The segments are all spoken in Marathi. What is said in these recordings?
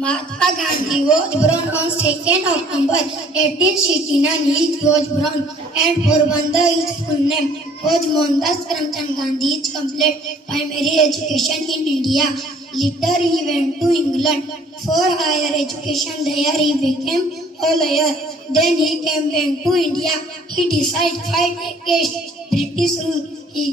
Mahatma Gandhi was born on 2nd October 1869. He was born at Porbandar. His full name was Mohandas Karamchand Gandhi. He completed primary education in India. Later he went to England for higher education. There he became a lawyer. Then he came back to India. He decided fight against British rule. He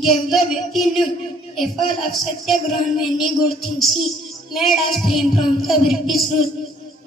gave the victory news. A fall of Satyagraha many good things. He made us free from the British rule.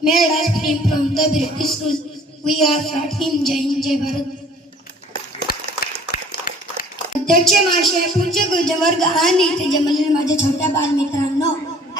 Made us free from the British rule. We are from him. Jai Hind, Jai Bharat. अध्यक्ष महाशय पूज्य गुजवर्ग आणि इथे जमलेले माझ्या छोट्या बालमित्रांनो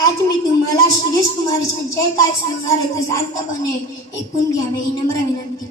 आज मी तुम्हाला शिरीष कुमारचे जे काय सांगणार आहे ते शांतपणे ऐकून घ्यावे ही नम्र विनंती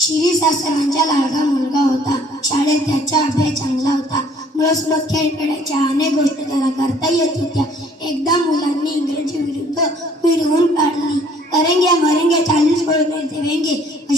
शिरीष हा सर्वांचा लाडका मुलगा होता शाळेत त्याचा अभ्यास चांगला होता मुळसुलभ खेळ खेळायच्या अनेक गोष्टी त्याला करता येत होत्या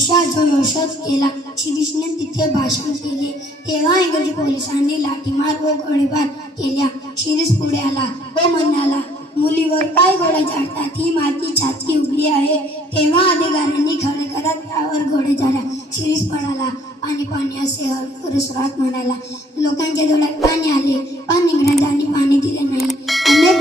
विषाजोषध केला श्रीकृष्ण तिथे भाषण केले. तेव्हा इंग्रजी पोलिसांनी लाठीमार व गोळीबार केल्या. शिरीष पुढे आला व म्हणाला मुलीवर काय गोळ्या झाडतात ही माती छाती उघडी आहे. तेव्हा अधिकाऱ्यांनी खरे करत त्यावर गोळे झाल्या. शिरीष पडाला पाणी पाणी असे पुरुषात म्हणाला. लोकांच्या डोळ्यात पाणी आले पण इंग्रजांनी पाणी दिले नाही. अनेक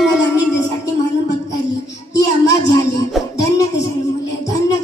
मुलांनी देशाची म्हणून पत्करली. ती अमर झाली.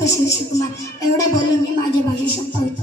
शीर्षकुमार एवढं बोलून मी माझे भाषण संपवतो